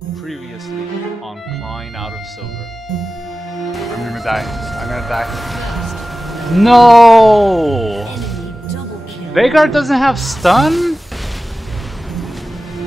Previously on Clawing Out of Silver. I'm gonna die. I'm gonna die. No! Enemy double kill. Veigar doesn't have stun?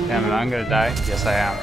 Damn it, I'm gonna die. Yes, I am.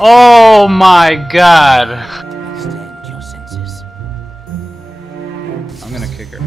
Oh my god! Extend your senses. I'm gonna kick her.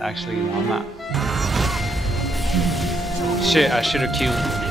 Actually, no, I'm not. Shit, I should have killed.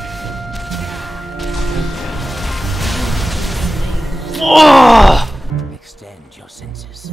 Oh! Extend your senses.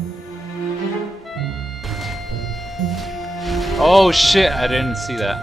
oh shit, I didn't see that.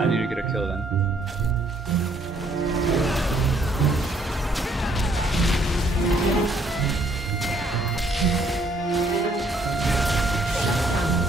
I need to get a kill then.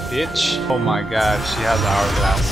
Bitch. Oh my god, she has hourglass.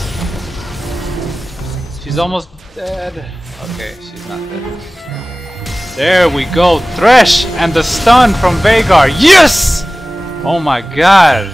She's almost dead. Okay, she's not dead. There we go, Thresh and the stun from Veigar. Yes! Oh my god.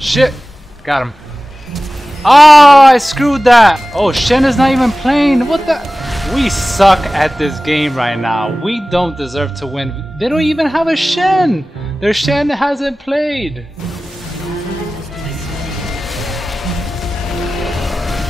Shit! Got him. Oh, I screwed that! Oh, Shen is not even playing. What the? We suck at this game right now. We don't deserve to win. They don't even have a Shen! Their Shen hasn't played.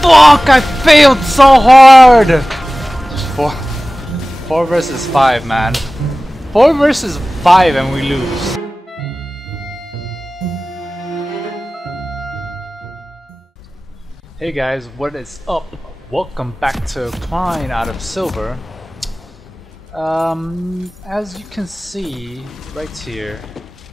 Fuck! I failed so hard! Four, four versus five, man. Four versus five and we lose. Hey guys, what is up? Welcome back to Clawing out of Silver. Um, as you can see right here,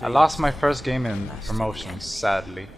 I lost my first game in promotion, sadly,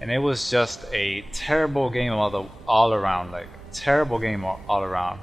and it was just a terrible game all the all around, like terrible game all, all around.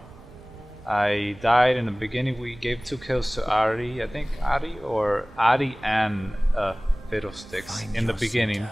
I died in the beginning. We gave two kills to Ahri, I think Ahri or Ahri and uh, Fiddlesticks Find in the beginning.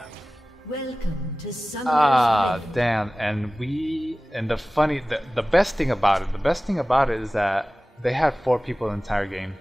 Welcome to Summoner's Ah, Rift. damn! And we and the funny, the, the best thing about it, the best thing about it is that they had four people the entire game.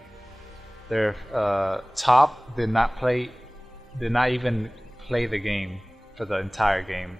Their uh, top did not play, did not even play the game for the entire game.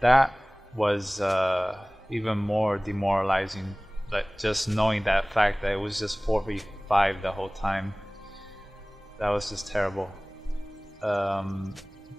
That was uh, even more demoralizing. Like just knowing that fact that it was just four v five the whole time. That was just terrible. Um,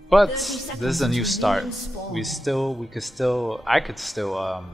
but this is a new start. We still, we could still, I could still um,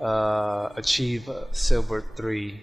uh, achieve silver three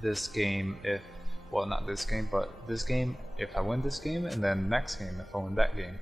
this game if, well, not this game, but this game if I win this game, and then next game if I win that game.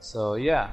So yeah,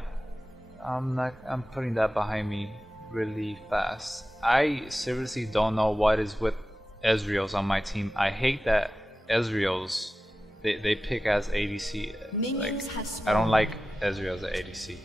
I'm not, I'm putting that behind me really fast. I seriously don't know what is with Ezreal's on my team. I hate that Ezreal's they, they pick as ADC. Like Minions have I don't like Ezreal as an ADC.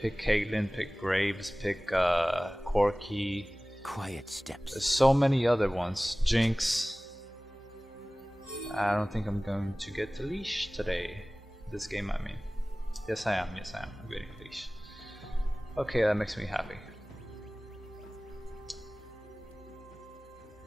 Pick Caitlyn, pick Graves, pick uh, Corki. Quiet steps. There's so many other ones. Jinx. I don't think I'm going to get to leash today. This game, I mean. Yes, I am. Yes, I am. I'm getting leash. Okay, that makes me happy.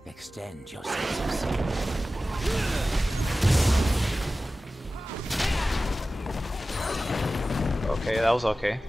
Extend your senses. Okay, that was okay.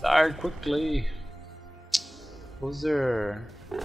Die quickly. Who's there? I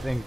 think.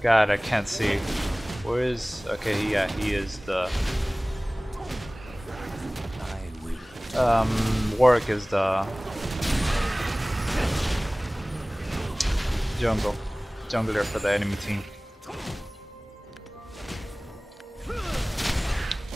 God, I can't see. Where is? Okay, yeah, he is the. Um, Warwick is the jungle jungler for the enemy team.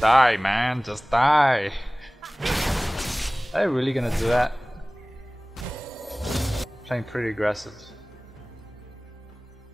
Die, man, just die. Are you really gonna do that? Playing pretty aggressive.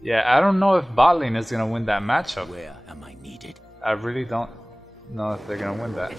Yeah, I don't know if bot lane is gonna win that matchup. Where am I needed? I really don't know if they're gonna win that. I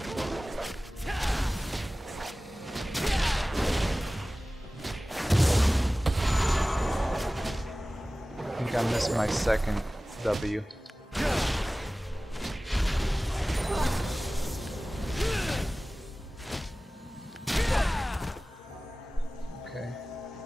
think I missed my second W.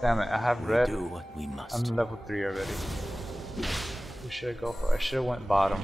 Damn it, I have We red. do what we must. I'm level 3 already. Who should I go for? I should have went bottom.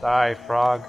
Die, frog.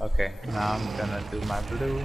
Okay, now I'm gonna do my blue.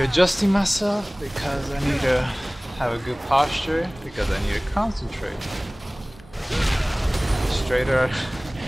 Readjusting myself because I need to have a good posture because I need to concentrate. The straighter,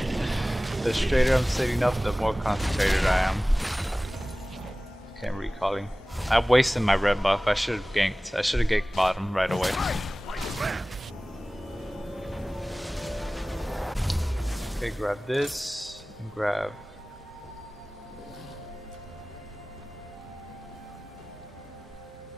the straighter I'm sitting up, the more concentrated I am. Okay, I'm recalling. I wasted my red buff. I should have ganked. I should have ganked bottom right away. Okay, grab this. And grab.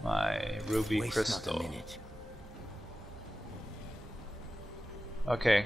My ruby Waste crystal. Okay.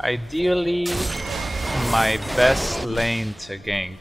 Ideally, my best lane to gank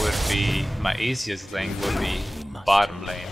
would be my easiest lane would be bottom lane.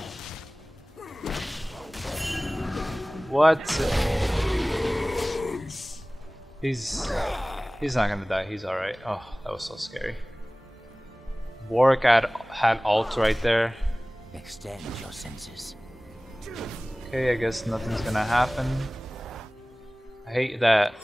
What? He's he's not gonna die. He's all right. Oh, that was so scary. Warwick had had ult right there. Extend your senses. Okay, I guess nothing's gonna happen. I hate that.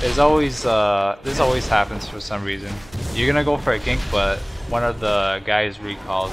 There's always uh, this always happens for some reason. You're gonna go for a gank, but one of the guys recalls.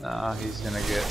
Nah, he's gonna get.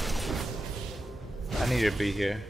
I need to be here.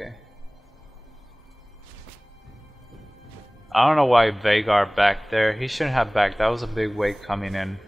Okay. I don't know why Veigar back there. He shouldn't have back. That was a big wave coming in.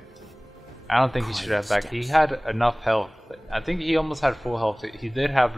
I don't think he should have back. He had enough health. I think he almost had full health. He did have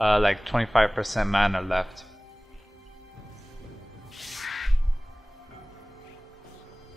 uh, like 25% mana left.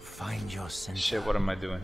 Find your sense. Shit, what am I doing?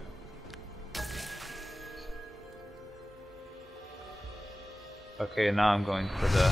Okay, now I'm going for the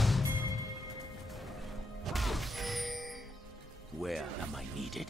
Where am I needed?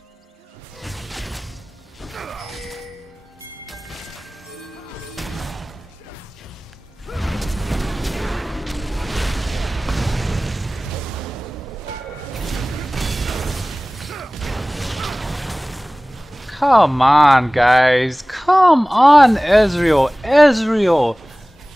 Come on, guys. Come on, Ezreal. Ezreal.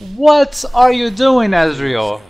What are you doing, Ezreal?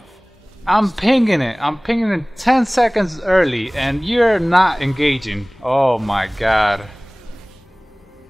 I'm pinging it. I'm pinging it 10 seconds early, and you're not engaging. Oh my god.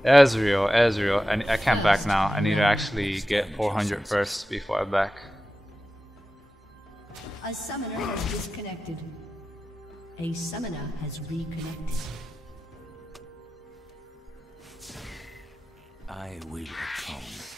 Ezreal, Ezreal. I, I can't back now. I need to actually get 400 first before I back. A summoner has disconnected. A summoner has reconnected. I will atone.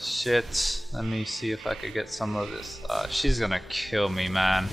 Shit. Let me see if I could get some of this. Uh, she's gonna kill me, man.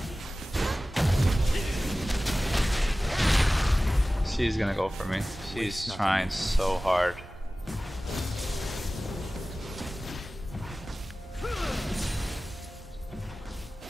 She's gonna go for me. She's trying so hard.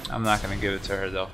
I'm not gonna give it to her though.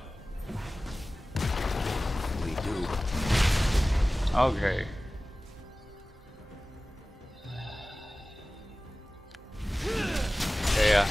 We do. Okay.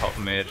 Okay, I help mid.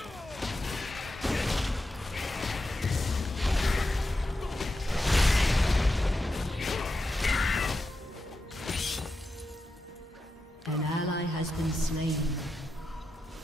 An ally has been slain.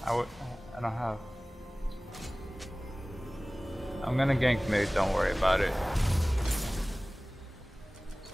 I would. I don't have. I'm gonna gank mid. Don't worry about it.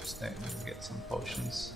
Just need to get some potions.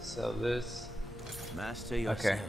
Sell this. Master yourself.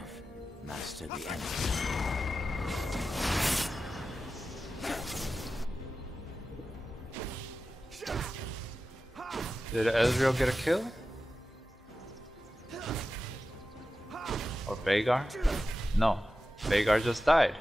Master the enemy. Did Ezreal get a kill? Or Veigar? No. Veigar just died.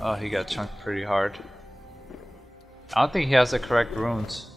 Oh, he got chunked pretty hard. I don't think he has the correct runes.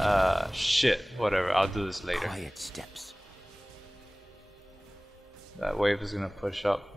Uh, shit. Whatever, I'll do this later. Quiet steps. That wave is gonna push up.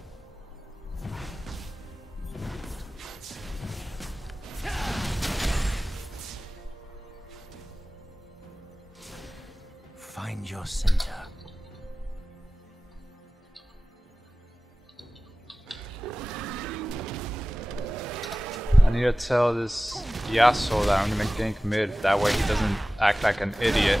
I need to tell this Yasuo that I'm gonna gank mid, that way he doesn't act like an idiot.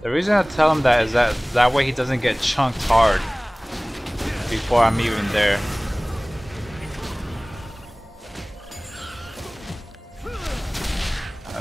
The reason I tell him that is that that way he doesn't get chunked hard before I'm even there.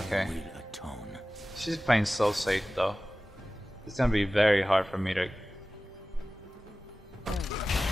Okay, she's playing so safe though. It's gonna be very hard for me to.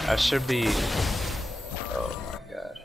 I should be. Oh my god.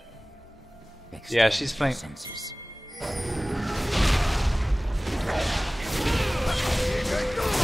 Yeah, she's playing-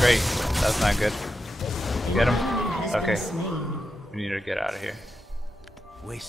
Great, that's not good. Get him. Okay. We need to get out of here.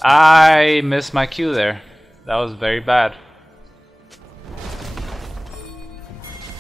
I missed my cue there. That was very bad.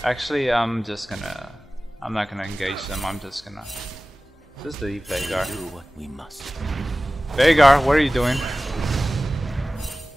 Actually, I'm just gonna. I'm not gonna engage them. I'm just gonna. Just delete Veigar. do what we must. Veigar, what are you doing?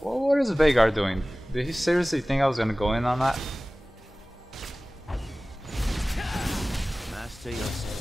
Well, what is Veigar doing? Did he seriously think I was gonna go in on that? Master yourself.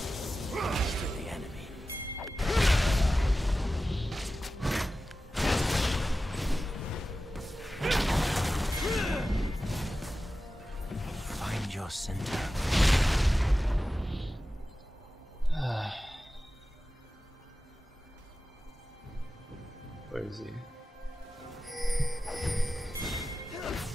He?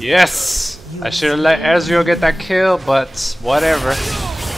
Yes! I should have let Ezreal get that kill, but whatever.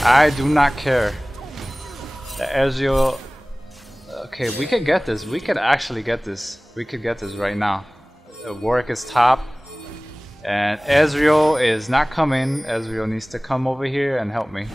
I do not care. The Ezreal Okay, we could get this. We could actually get this. We could get this right now. Warwick is top. And Ezreal is not coming. Ezreal needs to come over here and help me.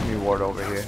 Let me ward over here.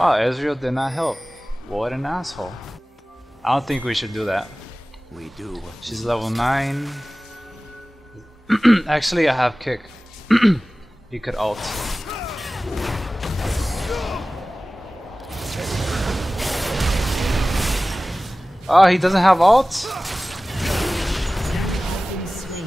Wow, Ezreal did not help. What an asshole. I don't think we should do that. We do She's level 9. Actually, I have kick. he could ult. Oh, he doesn't have slain.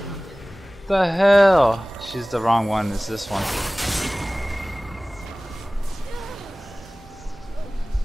The hell? She's the wrong one, it's this one.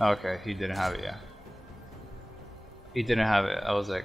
okay, he didn't have it, yeah. He didn't have it. I was like,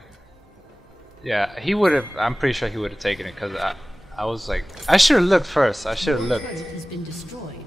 yeah, he would have. I'm pretty sure he would have taken it because I, I was like, I should have looked first. I should have looked. has been destroyed.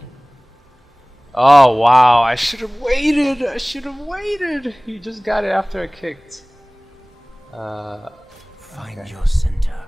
Oh wow, I should have waited. I should have waited. He just got it after I kicked. Uh, Find Okay. your center.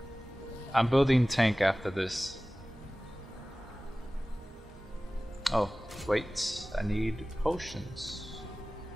I'm building tank after this. Oh, wait. I need potions.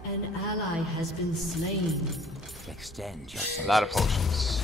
An ally has been slain. Extend your A lot of potions.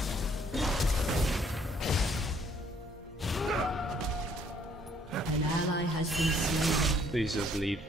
An ally has been slain. Please just leave.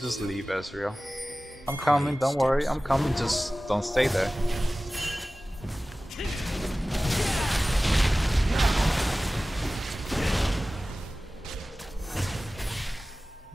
Just leave, Ezreal. I'm coming, don't worry. I'm coming, just don't stay there.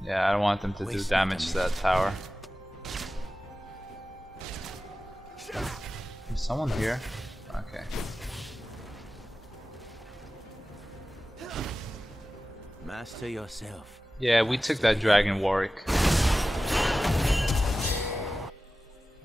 Yeah, I don't want them to do damage to that tower. Is someone here? Okay. Master yourself. Yeah, we took that dragon Warwick.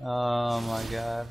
Oh my god.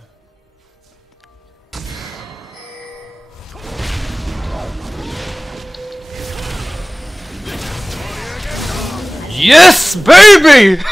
Yes, baby!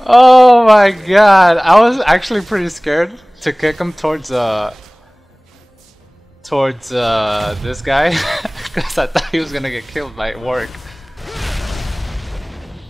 oh my god, I was actually pretty scared to kick him towards uh towards uh this guy because I thought he was gonna get killed by Warwick.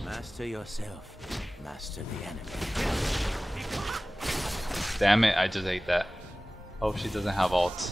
Master yourself. Master the enemy. Damn it, I just ate that. Hope she doesn't have ult.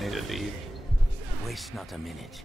Need to leave. Waste not a minute.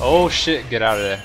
Oh shit, get out of there.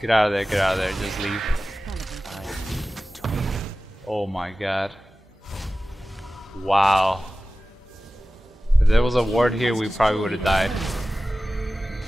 Get out of there, get out of there, just leave. Oh my god. Wow. If there was a ward here, we probably would have died.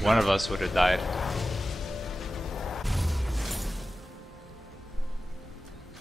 One of us would have died.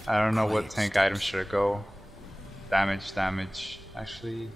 I don't know what tank item should I go. Damage, damage. Actually.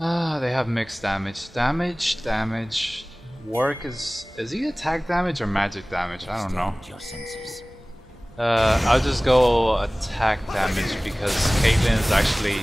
Ah, they have mixed damage. Damage, damage. Work is is he attack damage or magic damage? I don't know. Stand Your senses. Uh, I'll just go attack damage because Caitlyn is actually.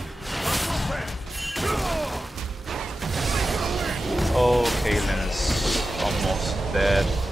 Oh, Caitlyn is almost dead.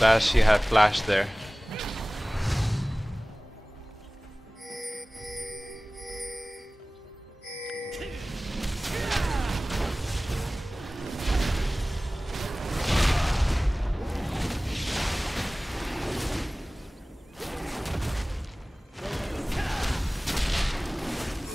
Bad she had flash there.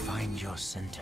Find your center.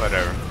Whatever.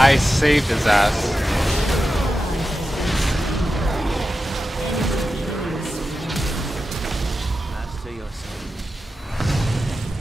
I saved his ass.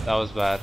That was bad.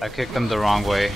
I kicked him the wrong way.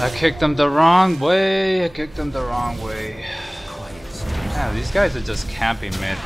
I kicked him the wrong way. I kicked him the wrong way. Man, these guys are just camping mid.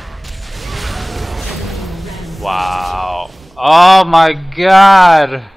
Wow. Oh my god.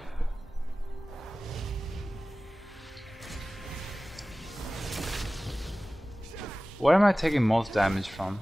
Where am I taking most damage from?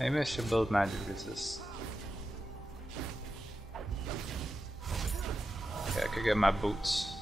Maybe I should build magic resist. Okay, I could get my boots.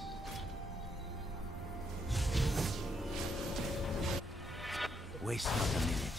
Waste not a minute.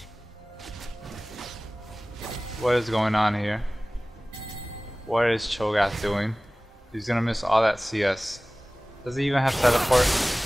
What is going on here? What is Cho'Gath doing? He's gonna miss all that CS. Does he even have teleport?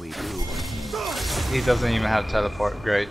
We do what we must. He doesn't even have teleport. Great.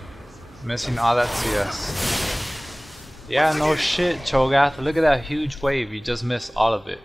Missing all that CS. Yeah, no shit, Cho'Gath. Look at that huge wave. You just missed all of it.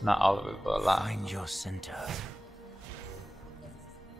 Not all of it, but a lot. Find your center.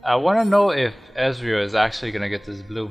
I want to know if Ezreal is actually gonna get this blue.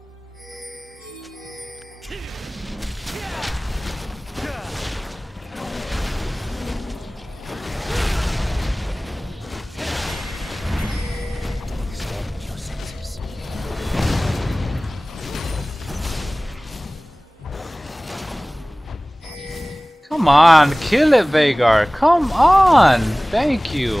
Come on, kill it, Veigar. Come on. Thank you.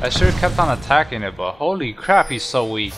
I have kept on attacking it, but holy crap, he's so weak.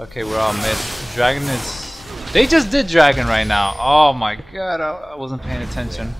Okay, we're all mid. Dragon is They just did dragon right now. Oh my god, I, wasn't paying attention.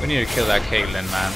We need to kill that Caitlyn, man.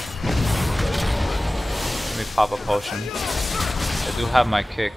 Let me pop a potion. I do have my kick.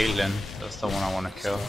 Caitlyn. That's the one I wanna kill.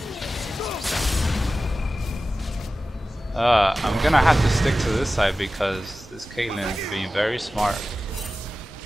Uh, I'm gonna have to stick to this side because this Caitlyn is being very smart.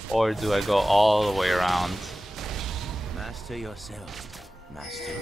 Or do I go all the way around? Master yourself. Master.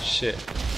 Shit.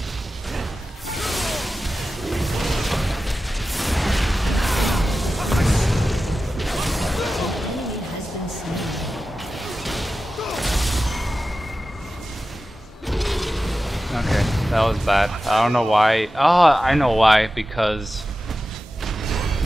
That. I don't know why. Oh, I know why. Because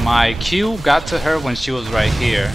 my Q got to her when she was right here.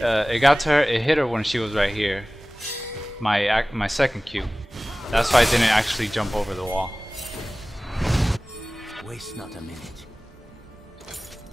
Uh, it got to her. It hit her when she was right here. My my second Q. That's why I didn't actually jump over the wall. Waste not a minute.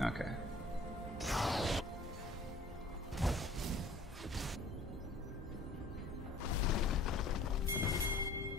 Okay.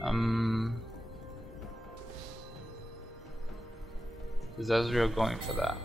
Um. Is Ezreal going for that?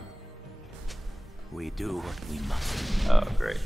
We do what we must. Oh, great.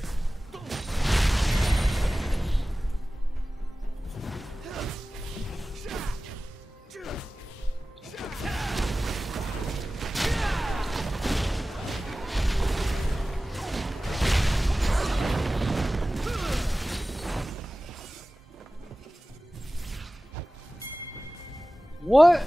What?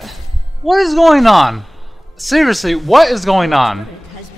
What is going on? Seriously, what is going on?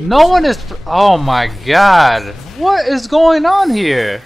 No one is. Oh my god. What is going on here?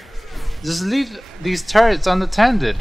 Just leave these turrets unattended.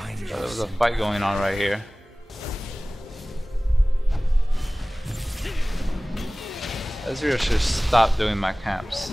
Oh, your there was a fight going on right here. Ezreal should stop doing my camps.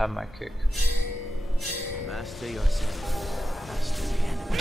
Have my kick. Master yourself. Master the enemy.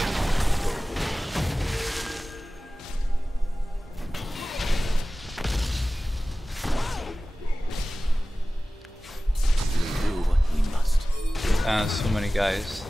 We do what. And too many guys.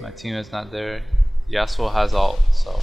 My team is not there. Yasuo has ult, so.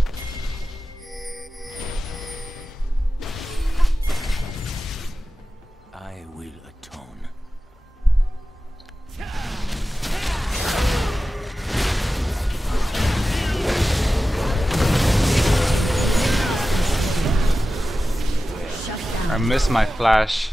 Missed my flash.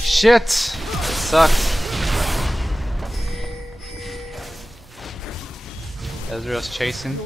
Shit! Sucks. Ezreal's chasing.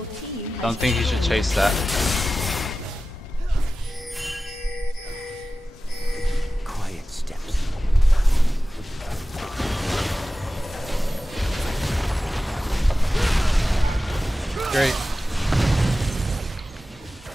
Don't think he should chase that. Great.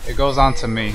It goes on to me.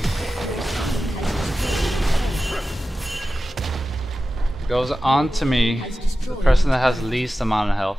It goes on to me, the person that has least amount of health.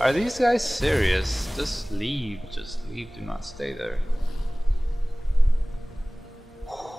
Are these guys serious? Just leave, just leave, do not stay there.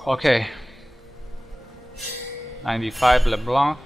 Okay. 95 LeBlanc,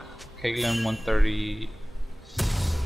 Caitlyn 130.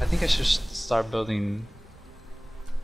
I think I should start building.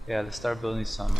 Yeah, let's start building some.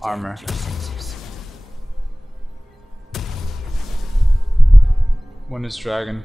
Armor. When is Dragon?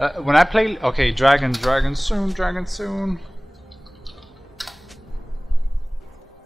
Uh, when I play, okay, dragon, dragon soon, dragon soon.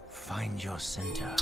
Find your center.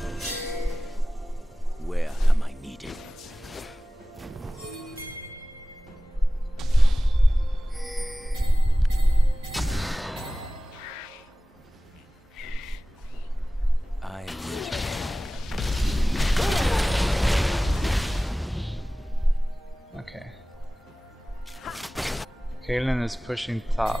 Is pushing top.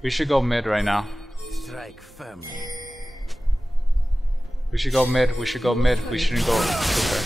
We should go mid right now. strike firmly. We should go mid. We should go mid. We shouldn't go super.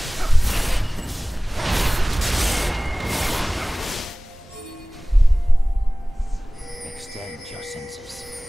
Extend your senses.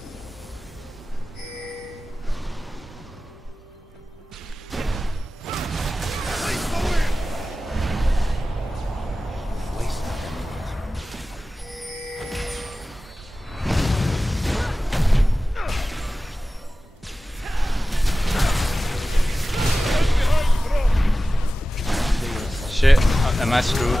Am I screwed?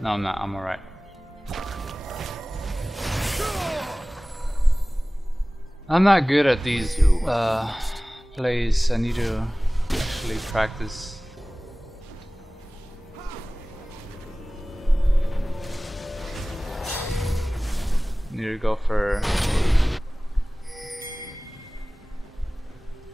No, I'm not. I'm alright. I'm not good at these uh, plays. I need to actually practice. Need to go for.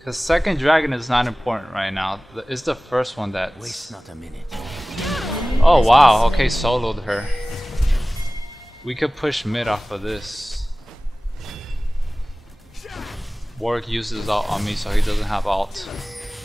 Cause second dragon is not important right now. It's the first one that. Waste not a minute. Oh wow. Okay, soloed her. We could push mid off of this. Warwick uses ult on me, so he doesn't have alt.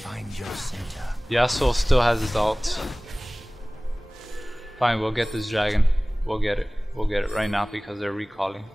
Find your center. Yasuo still has his alt. Fine, we'll get this dragon. We'll get it. We'll get it right now because they're recalling.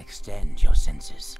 Extend your senses.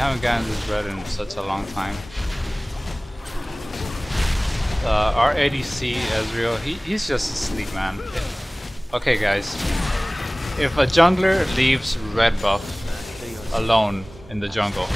Haven't gotten this red in such a long time. Uh, our ADC, Ezreal, he, he's just asleep, man. Okay, guys. If a jungler leaves red buff alone in the jungle,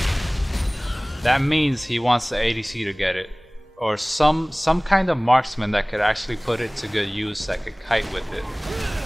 that means he wants the ADC to get it. Or some some kind of marksman that could actually put it to good use that could kite with it.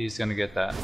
He's gonna get that.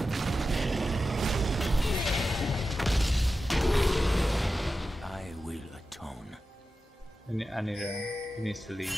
I will atone. I need, I need to, he needs to leave.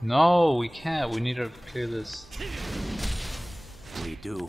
No, we can't. We need to clear this. We do.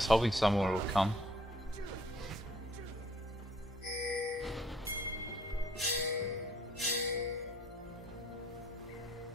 Was hoping someone would come.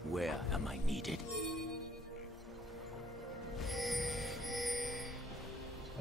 Where am I needed?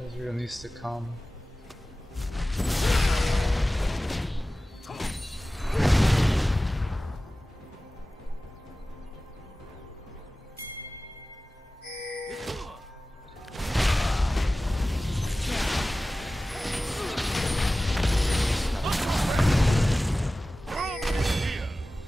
Ezreal needs to come.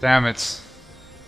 Damn it.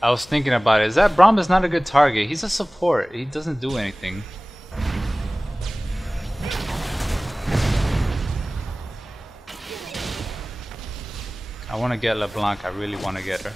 I was thinking about it. Is that Braum is not a good target. He's a support. He doesn't do anything. I want to get LeBlanc. I really want to get her.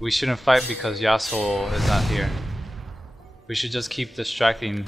We shouldn't fight because Yasuo is not here. We should just keep distracting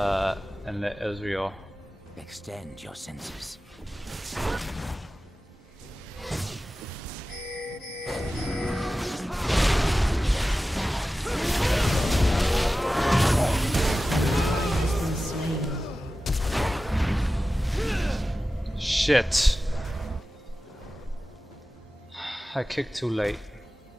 uh, and let Ezreal. Extend your senses. Shit. I kicked too late.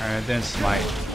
Alright, then smite.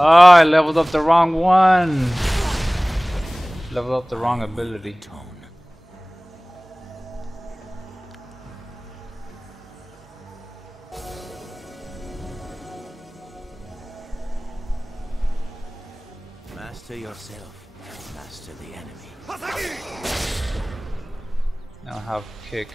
Oh, I leveled up the wrong one. Leveled up the wrong ability. Tone. Master yourself. Master the enemy. Now have kick.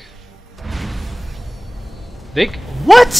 They what?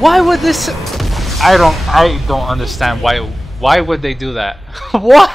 Why would this? I don't. I don't understand why. Why would they do that? what?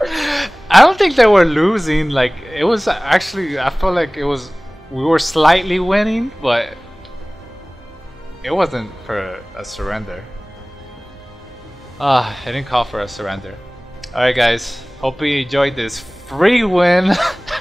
I don't think they were losing. Like it was actually. I felt like it was. We were slightly winning, but it wasn't for a surrender. Ah, I didn't call for a surrender. Alright guys, hope you enjoyed this free win.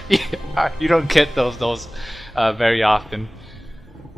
you don't get those those uh, very often.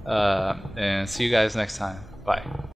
Uh, and see you guys next time. Bye.